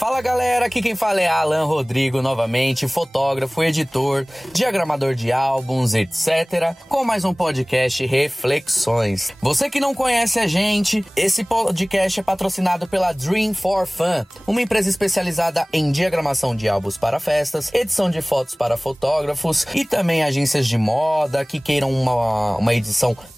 Fala galera, aqui quem fala é Alan Rodrigo novamente, fotógrafo, editor, diagramador de álbuns, etc. Com mais um podcast Reflexões. Você que não conhece a gente, esse podcast é patrocinado pela Dream for Fun, uma empresa especializada em diagramação de álbuns para festas, edição de fotos para fotógrafos e também agências de moda que queiram uma, uma edição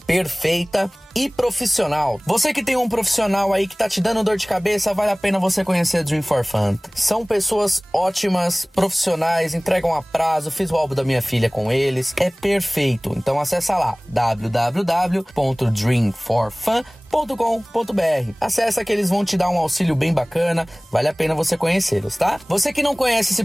perfeita e profissional. Você que tem um profissional aí que tá te dando dor de cabeça, vale a pena você conhecer a Dream for Fun. São pessoas ótimas, profissionais, entregam a prazo, fiz o álbum da minha filha com eles, é perfeito. Então acessa lá www.dreamforfun.com com.br. Acesse que eles vão te dar um auxílio bem bacana, vale a pena você conhecê-los, tá? Você que não conhece esse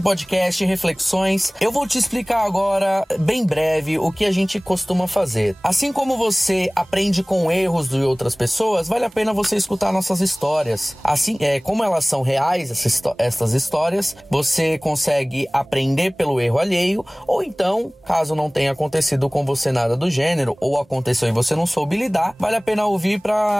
podcast Reflexões, eu vou te explicar agora, bem breve, o que a gente costuma fazer. Assim como você aprende com erros de outras pessoas, vale a pena você escutar nossas histórias. Assim, é, como elas são reais, essas histórias, você consegue aprender pelo erro alheio, ou então, caso não tenha acontecido com você nada do gênero, ou aconteceu e você não soube lidar, vale a pena ouvir para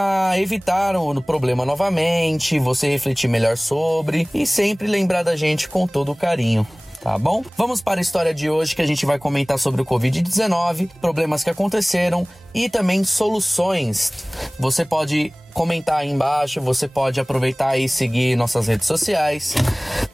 evitar o problema novamente, você refletir melhor sobre e sempre lembrar da gente com todo carinho tá bom? Vamos para a história de hoje que a gente vai comentar sobre o Covid-19, problemas que aconteceram e também soluções. Você pode comentar aí embaixo, você pode aproveitar e seguir nossas redes sociais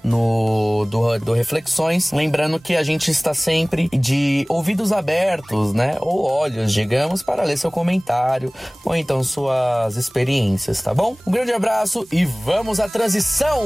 no do, do Reflexões. Lembrando que a gente está sempre de ouvidos abertos, né? Ou olhos, digamos, para ler seu comentário ou então suas experiências, tá bom? Um grande abraço e vamos à transição!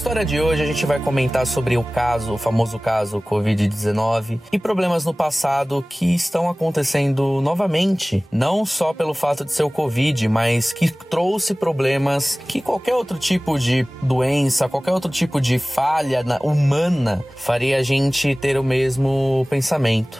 História de hoje a gente vai comentar sobre o caso, o famoso caso Covid-19 e problemas no passado que estão acontecendo novamente, não só pelo fato de ser o Covid, mas que trouxe problemas que qualquer outro tipo de doença, qualquer outro tipo de falha humana faria a gente ter o mesmo pensamento.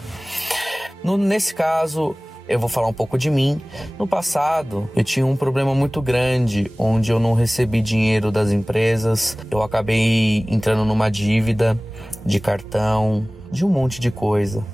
No, nesse caso, eu vou falar um pouco de mim. No passado, eu tinha um problema muito grande, onde eu não recebi dinheiro das empresas, eu acabei entrando numa dívida de cartão, de um monte de coisa.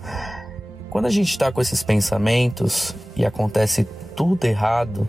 Quando a gente está com esses pensamentos e acontece tudo errado,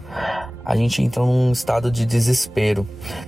a gente entra num estado de desespero.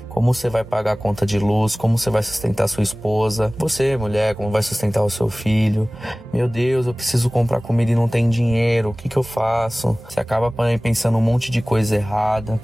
Como você vai pagar a conta de luz? Como você vai sustentar sua esposa? Você, mulher, como vai sustentar o seu filho? Meu Deus, eu preciso comprar comida e não tem dinheiro. O que, que eu faço? Você acaba pensando um monte de coisa errada.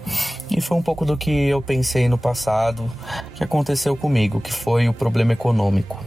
E foi um pouco do que eu pensei no passado que aconteceu comigo, que foi o problema econômico.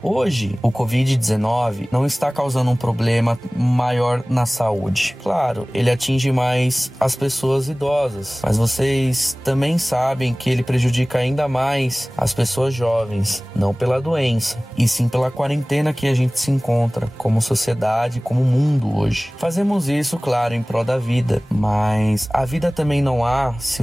Hoje, o Covid-19 não está causando um problema maior na saúde. Claro, ele atinge mais as pessoas idosas, mas vocês também sabem que ele prejudica ainda mais as pessoas jovens, não pela doença, e sim pela quarentena que a gente se encontra como sociedade, como mundo hoje. Fazemos isso, claro, em prol da vida, mas a vida também não há se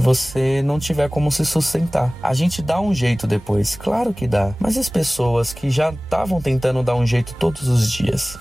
você não tiver como se sustentar. A gente dá um jeito depois, claro que dá, mas as pessoas que já estavam tentando dar um jeito todos os dias?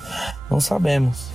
Não sabemos.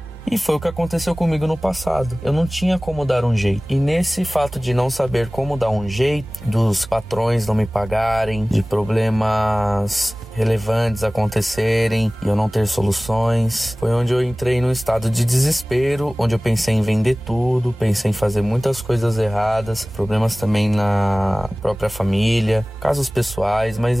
E foi o que aconteceu comigo no passado. Eu não tinha como dar um jeito. E nesse fato de não saber como dar um jeito, dos patrões não me pagarem, de problemas relevantes acontecerem e eu não ter soluções, foi onde eu entrei num estado de desespero, onde eu pensei em vender tudo, pensei em fazer muitas coisas erradas, problemas também na própria família, casos pessoais, mas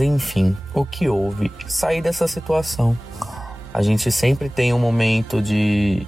enfim, o que houve? Sair dessa situação. A gente sempre tem um momento de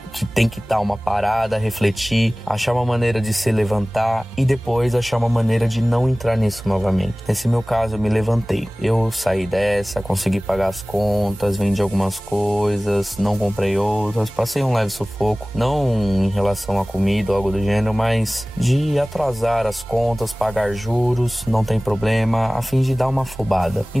que tem que dar uma parada, refletir, achar uma maneira de se levantar e depois achar uma maneira de não entrar nisso novamente. Nesse meu caso, eu me levantei. Eu saí dessa, consegui pagar as contas, vendi algumas coisas, não comprei outras, passei um leve sufoco, não em relação à comida ou algo do gênero, mas de atrasar as contas, pagar juros, não tem problema, a fim de dar uma afobada. E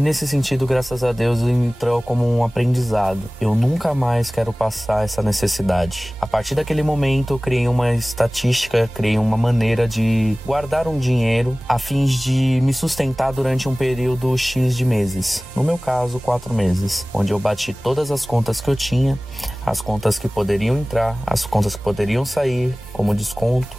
nesse sentido, graças a Deus, entrou como um aprendizado. Eu nunca mais quero passar essa necessidade. A partir daquele momento, eu criei uma estatística, criei uma maneira de guardar um dinheiro a fim de me sustentar durante um período X de meses. No meu caso, quatro meses, onde eu bati todas as contas que eu tinha, as contas que poderiam entrar, as contas que poderiam sair como desconto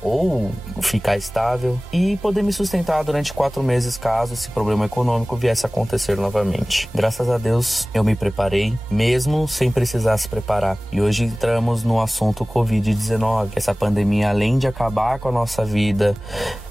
ou ficar estável e poder me sustentar durante quatro meses caso esse problema econômico viesse a acontecer novamente. Graças a Deus eu me preparei, mesmo sem precisar se preparar. E hoje entramos no assunto Covid-19. Essa pandemia, além de acabar com a nossa vida,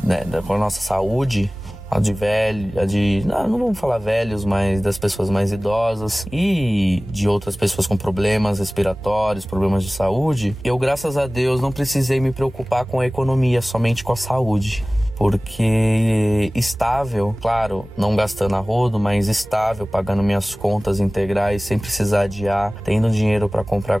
né, com a nossa saúde, a de velho, a de. Não, não vamos falar velhos, mas das pessoas mais idosas e de outras pessoas com problemas respiratórios, problemas de saúde. Eu, graças a Deus, não precisei me preocupar com a economia, somente com a saúde porque estável, claro, não gastando a rodo, mas estável, pagando minhas contas integrais sem precisar adiar, tendo dinheiro para comprar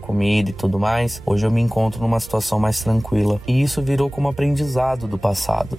comida e tudo mais, hoje eu me encontro numa situação mais tranquila. E isso virou como aprendizado do passado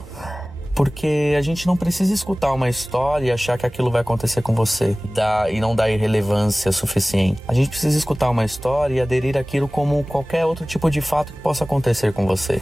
porque a gente não precisa escutar uma história e achar que aquilo vai acontecer com você dá, e não dar relevância suficiente. A gente precisa escutar uma história e aderir aquilo como qualquer outro tipo de fato que possa acontecer com você.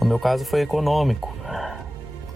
No meu caso foi econômico.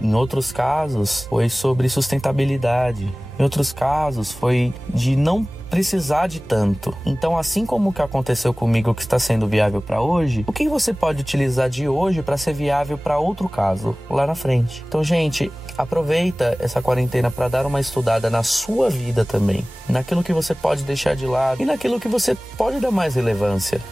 Em outros casos foi sobre sustentabilidade. Em outros casos foi de não precisar de tanto. Então, assim como o que aconteceu comigo que está sendo viável para hoje, o que você pode utilizar de hoje para ser viável para outro caso lá na frente? Então, gente, aproveita essa quarentena para dar uma estudada na sua vida também, naquilo que você pode deixar de lado e naquilo que você pode dar mais relevância.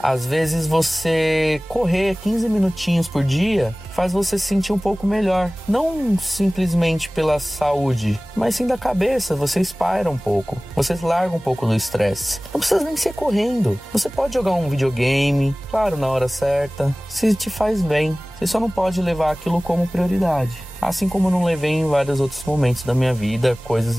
Às vezes você correr 15 minutinhos por dia faz você se sentir um pouco melhor, não simplesmente pela saúde, mas sim da cabeça, você espira um pouco, você larga um pouco do estresse. Não precisa nem ser correndo. Você pode jogar um videogame, claro, na hora certa, se te faz bem. Você só não pode levar aquilo como prioridade assim como não levei em vários outros momentos da minha vida coisas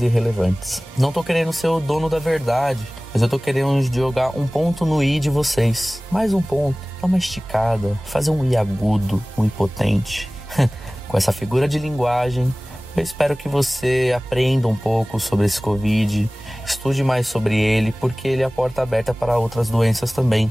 irrelevantes. Não tô querendo ser o dono da verdade, mas eu tô querendo jogar um ponto no i de vocês. Mais um ponto, dar uma esticada, fazer um i agudo, um i potente. Com essa figura de linguagem, eu espero que você aprenda um pouco sobre esse Covid, estude mais sobre ele, porque ele é a porta aberta para outras doenças também,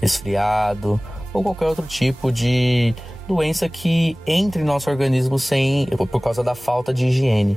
resfriado ou qualquer outro tipo de doença que entre em nosso organismo sem por causa da falta de higiene.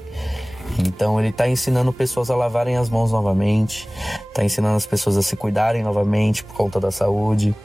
Então ele está ensinando pessoas a lavarem as mãos novamente, está ensinando as pessoas a se cuidarem novamente por conta da saúde.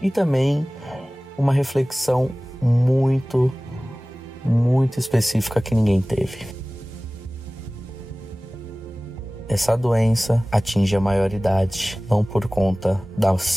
E também uma reflexão muito, muito específica que ninguém teve essa doença atinge a maioridade, não por conta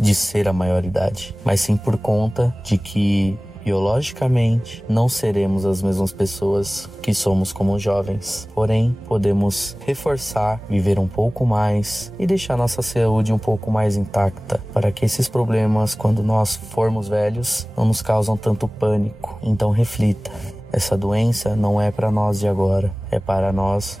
de ser a maioridade, mas sim por conta de que biologicamente não seremos as mesmas pessoas que somos como jovens. Porém, podemos reforçar, viver um pouco mais e deixar nossa saúde um pouco mais intacta, para que esses problemas, quando nós formos velhos, não nos causam tanto pânico. Então reflita. Essa doença não é para nós de agora, é para nós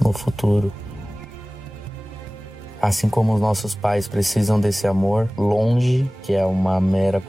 no futuro. Assim como os nossos pais precisam desse amor longe, que é uma mera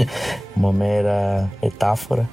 uma mera metáfora,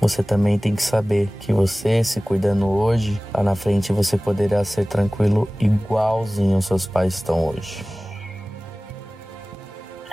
você também tem que saber que você se cuidando hoje, lá na frente você poderá ser tranquilo igualzinho os seus pais estão hoje.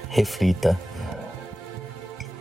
Reflita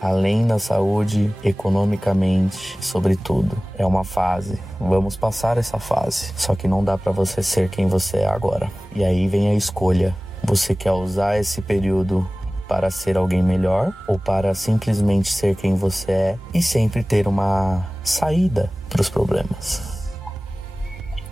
além da saúde, economicamente, sobretudo. É uma fase. Vamos passar essa fase. Só que não dá para você ser quem você é agora. E aí vem a escolha. Você quer usar esse período para ser alguém melhor ou para simplesmente ser quem você é e sempre ter uma saída para os problemas.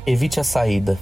Evite a saída.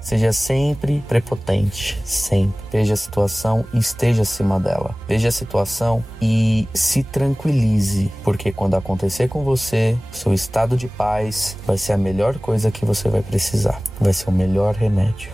Seja sempre prepotente, sempre. Veja a situação e esteja acima dela. Veja a situação e se tranquilize, porque quando acontecer com você, seu estado de paz vai ser a melhor coisa que você vai precisar. Vai ser o melhor remédio.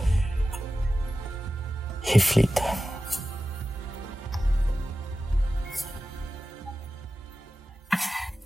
Reflita.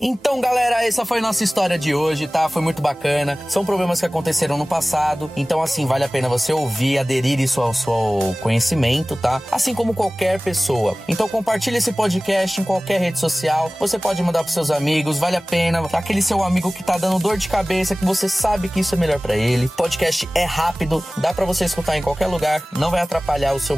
Então, galera, essa foi a nossa história de hoje, tá? Foi muito bacana. São problemas que aconteceram no passado, então assim, vale a pena você ouvir, aderir isso ao seu conhecimento, tá? Assim como qualquer pessoa. Então, compartilhe esse podcast em qualquer rede social. Você pode mandar pros seus amigos, vale a pena. Aquele seu amigo que tá dando dor de cabeça, que você sabe que isso é melhor para ele. Podcast é rápido, dá para você escutar em qualquer lugar, não vai atrapalhar o seu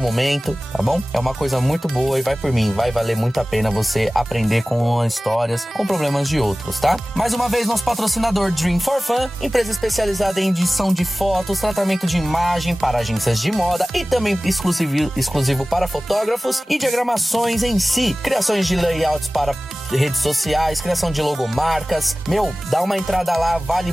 momento, tá bom? É uma coisa muito boa e vai por mim, vai valer muito a pena você aprender com histórias, com problemas programas de outros, tá? Mais uma vez, nosso patrocinador Dream for Fun, empresa especializada em edição de fotos, tratamento de imagem para agências de moda e também exclusivo, exclusivo para fotógrafos e diagramações em si, criações de layouts para redes sociais, criação de logomarcas. Meu, dá uma entrada lá, vale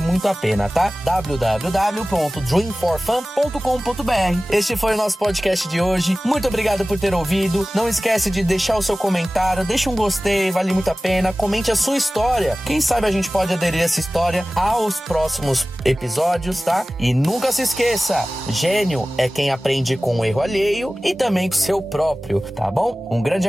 muito a pena, tá? www.dreamforfun.com.br. Este foi o nosso podcast de hoje. Muito obrigado por ter ouvido. Não esquece de deixar o seu comentário, deixa um gostei, vale muito a pena. Comente a sua história. Quem sabe a gente pode aderir essa história aos próximos episódios, tá? E nunca se esqueça, gênio é quem aprende com o erro alheio e também com o seu próprio, tá bom? Um grande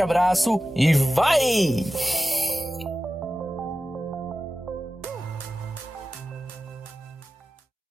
abraço e vai!